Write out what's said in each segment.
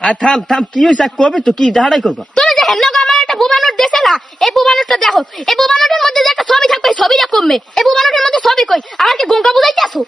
আর থাম থাম কি হয়েছে? কবে তো কি? ঝাড়াই করব। তুমি যে হেন আমার একটা বুবা নোট না? এই বুবা দেখো। এই বুবা মধ্যে যে একটা ছবি থাকবে ছবিটা কমবে। এই বুবা মধ্যে ছবি কই? আমার কি গঙ্গা বুঝাইতে আসো?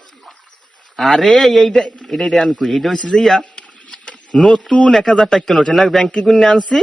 আরে এইটা এটা এটা আমি কই? এইটা যে ইয়া নতুন এক হাজার টাকা নোট না ব্যাংকে গুনে আনছি।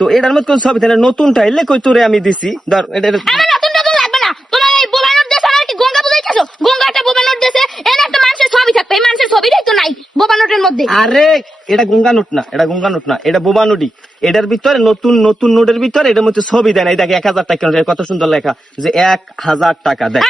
তো এটার মধ্যে কোন ছবি থাকে না, নতুনটা এলে কই তোরে আমি দিছি? ধর এটা এটা- আমার নতুন নতুন লাগবে না তোমার এই বুবা নোট দেছে আমার কি গঙ্গা বুঝাইতে আসো গঙ্গা একটা বুবা নোট দেছে এর একটা মানুষের ছবি থাকবে এই মানুষের ছবিটাই তো নাই বুবা নোটের মধ্যে? আরে এটা গঙ্গা নোট না এটা গঙ্গা নোট না এটা বোবা নোটি এটার ভিতরে নতুন নতুন নোটের ভিতরে এটার মধ্যে ছবি দেয় না। এই দেখ এক হাজার টাকা কত সুন্দর লেখা। যে এক হাজার টাকা দেখ।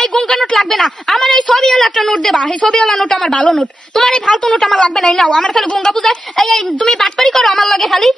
এই গঙ্গা নোট লাগবে না। আমার এই ছবিওয়ালা একটা নোট দেবা। এই ছবিওয়ালা নোট আমার ভালো নোট। তোমার এই ফালতু নোট আমার লাগবে না। নাও আমার খালি গঙ্গা এই তুমি বাটপারি করো আমার লাগে খালি।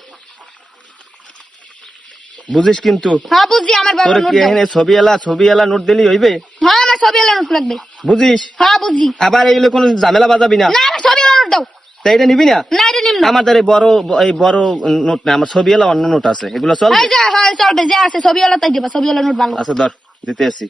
বুঝিস কিন্তু? হ্যাঁ বুঝছি আমার ভালো নোট কি দাও। এখানে ছবি এলা ছবি এলা নোট দিলি হইবে? হ্যাঁ ছবিওয়ালা লাগবে। বুঝিস? হ্যাঁ বুঝছি আবার এইগুলো কোনো ঝামেলা বাজাবি না। না ছবিওয়ালা দাও। তাই এটা নিবি না? না এটা নিম না। আমাদের এই বড় এই বড় নোট না আমার ছবি এলা অন্য নোট আছে। এগুলো চল হ্যাঁ যা হ্যাঁ চলবে যে আছে তাই দিবা নোট ভালো। আচ্ছা ধর দিতে আসি।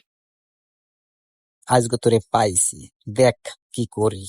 আজকে তোরে পাইছি। দেখ কি করি।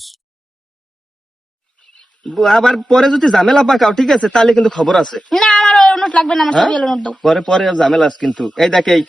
আবার পরে যদি ঝামেলা পাকাও ঠিক আছে তাহলে কিন্তু খবর আছে। না আমার ওই নোট লাগবে না আমার হ্যাঁ? ছবিওয়ালা নোট দাও। পরে পরে ঝামেলা আছে কিন্তু। এই দেখ এই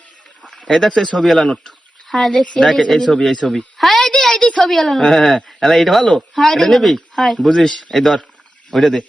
এই দেখছ ছবি এলা নোট। হ্যাঁ দেখছি দেখ এই এই ছবি। ছবি এই ছবি। হ্যাঁ এই দি এই দি ছবিওয়ালা নোট হ্যাঁ এটা ভালো? হ্যাঁ, এটা এটা নিবি? হ্যাঁ। বুঝিস? এই ধর ওইটা দে।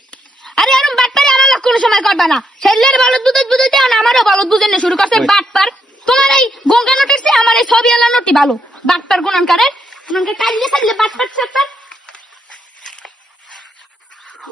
আরে আরম বাটপারে আমার লোক কোনো সময় করবে না। ছেলের বলদ বুঝতে বুঝতে না আমারও বলদ বুঝে শুরু করছে। বাটপার। তোমার এই গঙ্গা নোটের চেয়ে আমার এই ছবি আলা নোটই ভালো। বাটপার গুণানকারের গুণানকার কালিয়ে থাকলে বাটপার ছাড়পার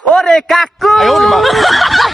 ওরে কাকু!